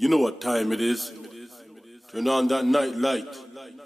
You know what time it is. Turn on that night light.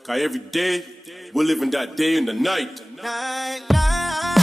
Cause every day, we're living that day in the night. Night, night.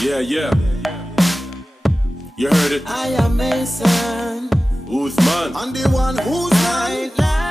Yeah, yeah. You heard it. I am Mason. Uzman? I'm the one who's night, night.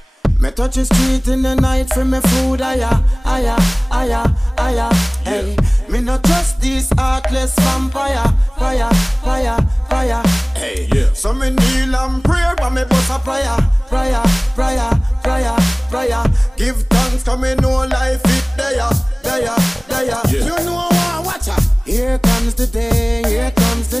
Touch the street in the night for me food, aya, aya, aya, aya. Hey, me not trust these heartless vampire, fire, fire, fire. Hey, Yeah. So me kneel and pray, but me bust a prayer, prayer, prayer, prayer, prayer. Give thanks, 'cause me know life it there, there, there. Yeah. You know what? Watch out. Here comes the day, here comes the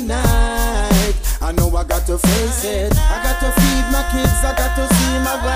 night. I know I got to face it. I got to feed my kids, I got to see my wife.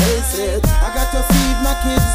Face it. I got to feed my kids,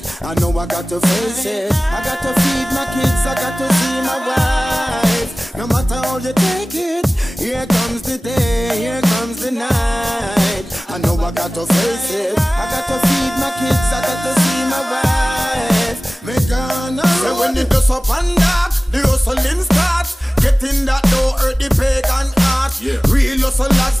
I know I got to face it. I got to feed my kids, I got to see my wife. No matter how you take it, here comes the day, here comes the night. I know I got to face it. I got to feed my kids, I got to see my wife. Me gonna say when it goes up and dark, the hustling start. Get in that door, hurt the pagan heart. Yeah. Real hustlers,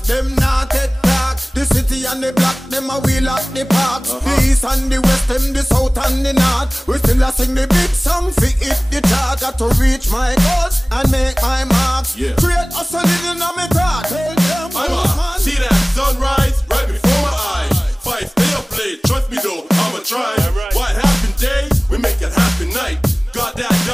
them and the black, them a wheel at the parks. The east and the west, them the south and the north. We still a sing the big song, fi hit the chart. Got to reach my goals and make my marks.